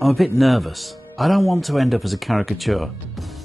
I'm a bit nervous. I don't want to end up as a caricature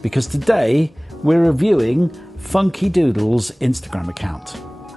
because today we're reviewing Funky Doodle's Instagram account.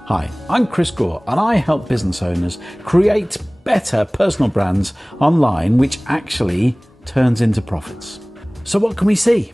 Hi, I'm Chris Goor and I help business owners create better personal brands online which actually turns into profits. So, what can we see?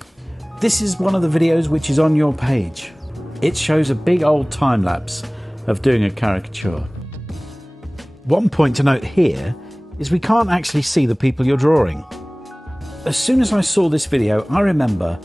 This is one of the videos which is on your page. It shows a big old time lapse of doing a caricature. One point to note here is we can't actually see the people you're drawing. As soon as I saw this video, I remember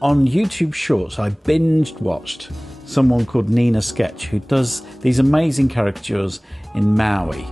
on YouTube Shorts I binged watched someone called Nina Sketch who does these amazing caricatures in Maui.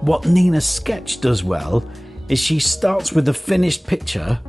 What Nina Sketch does well is she starts with the finished picture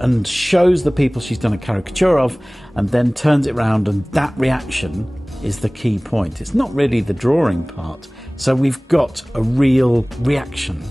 and shows the people she's done a caricature of and then turns it around and that reaction is the key point. It's not really the drawing part. So we've got a real reaction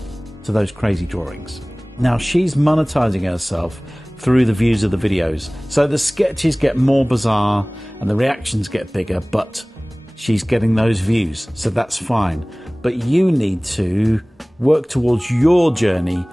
to those crazy drawings. Now she's monetizing herself through the views of the videos. So the sketches get more bizarre and the reactions get bigger, but she's getting those views. So that's fine. But you need to work towards your journey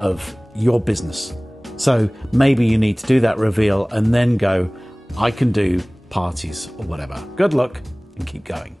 of your business. So maybe you need to do that reveal and then go, I can do parties or whatever. Good luck and keep going.